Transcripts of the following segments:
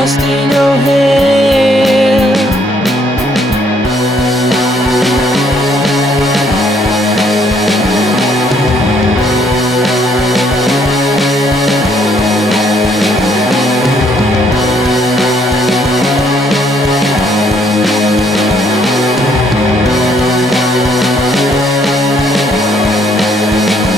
dust in your hair.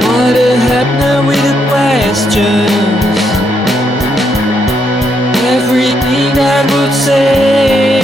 What happened with the question? Everything that would say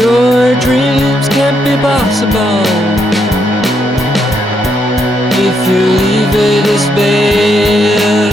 your dreams can't be possible if you leave it as bad.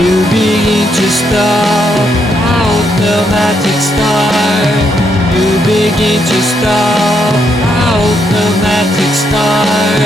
You begin to stop automatic start. You begin to stop automatic start.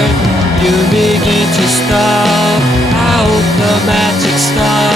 You begin to stop automatic start.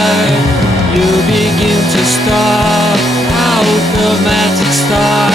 You begin to stop automatic start.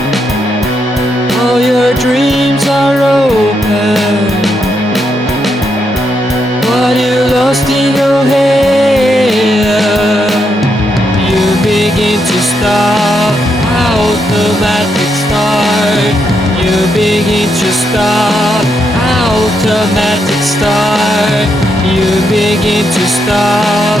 Begin to stop automatic start. You begin to stop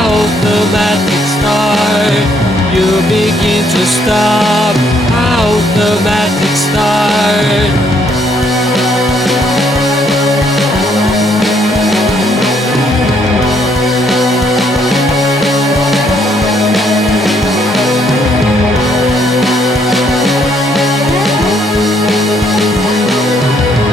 automatic start. You begin to stop automatic start.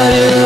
What is